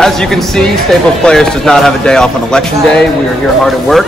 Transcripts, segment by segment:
As you can see, Staples Players does not have a day off on election day. We are here hard at work.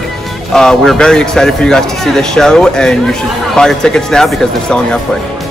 Uh, we're very excited for you guys to see this show, and you should buy your tickets now because they're selling out quick.